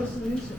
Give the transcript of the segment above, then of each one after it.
Nasılsın iyi misin?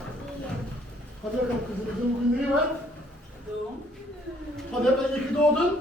Hadi bakalım kızımızın bugün neyi var? Doğum Hadi hep iyi ki doğdun.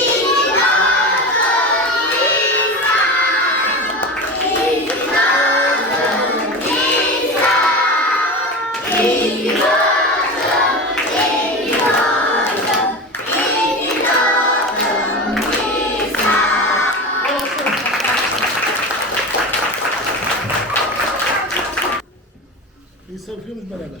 İnsan üflüyor muyuz beraber?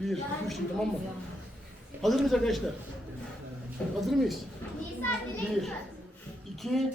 Bir, iki, üç diye, tamam mı? Hazır mıyız arkadaşlar? Hazır mıyız? Bir, iki,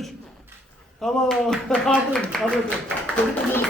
üç. Tamam. Tebrik ediyoruz.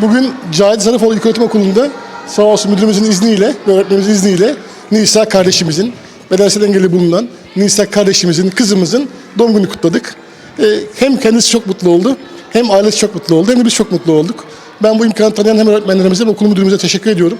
Bugün Cahit Zarifoğlu İlköğretim Okulu'nda sağ olsun müdürümüzün izniyle, ve öğretmenimizin izniyle Nisa kardeşimizin, bedensel engeli bulunan Nisa kardeşimizin, kızımızın doğum günü kutladık. Ee, hem kendisi çok mutlu oldu, hem ailesi çok mutlu oldu, hem de biz çok mutlu olduk. Ben bu imkanı tanıyan hem öğretmenlerimize hem okul müdürümüze teşekkür ediyorum.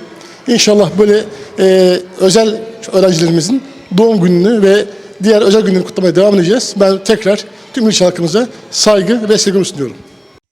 İnşallah böyle e, özel öğrencilerimizin doğum gününü ve diğer özel günlerini kutlamaya devam edeceğiz. Ben tekrar tüm ülke halkımıza saygı ve sevgimi sunuyorum.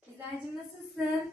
Güzelcim nasılsın?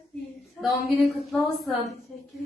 Doğum günün kutlu olsun.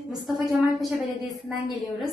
Mustafa Kemal Paşa Belediyesi'nden geliyoruz.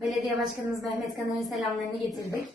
Belediye Başkanımız Mehmet Kanar'ın selamlarını getirdik.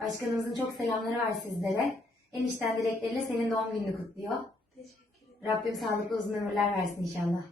Başkanımızın çok selamları var sizlere. Enişten dilekleriyle senin doğum gününü kutluyor. Rabbim sağlıklı uzun ömürler versin inşallah.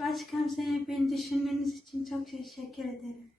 Başkanım seni beni düşündüğünüz için çok teşekkür ederim.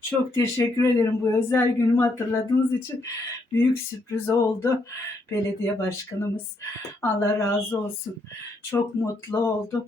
Çok teşekkür ederim bu özel günümü hatırladığınız için. Büyük sürpriz oldu belediye başkanımız. Allah razı olsun. Çok mutlu oldum.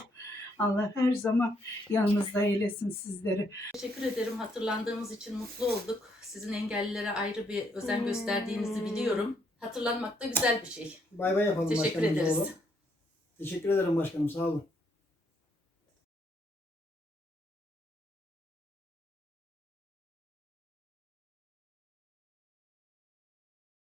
Allah her zaman yanınızda eylesin sizleri. Teşekkür ederim. Hatırlandığımız için mutlu olduk. Sizin engellilere ayrı bir özen gösterdiğinizi biliyorum. Hatırlanmak da güzel bir şey. Bay bay yapalım Teşekkür başkanım. ederiz. Teşekkür ederim başkanım sağ olun.